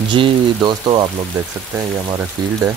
जी, दोस्तों, आप लोग देख सकते हैं, ये हमारा फ़ील्ड है।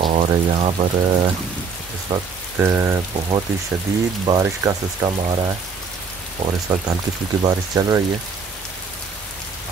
और यहाँ पर इस वक्त बहुत ही शदीद बारिश का सिस्टम आ रहा है। और इस वक्त हल्की फुल्की बारिश चल रही है।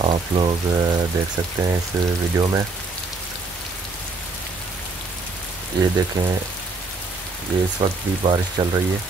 आप लोग देख सकते हैं इस वीडियो में। ये देखें, ये इस वक्त भी बारिश चल रही है।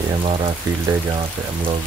ये हमारा फ़ील्ड है जहाँ पे हम लोग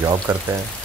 जॉब करते हैं।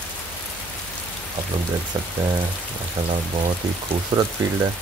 आप लोग देख सकते हैं, माशाल्लाह बहुत ही खूबसूरत फ़ील्ड है।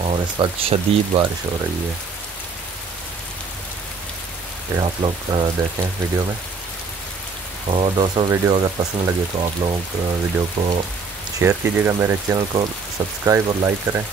और इस वक्त शदीद बारिश हो रही है। ये आप लोग देखें वीडियो में। और दोस्तों, वीडियो अगर पसंद लगे तो आप लोग वीडियो को शेयर कीजिएगा मेरे चैनल को, सब्सक्राइब और लाइक करें।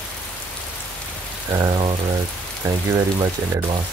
और thank you very much in advance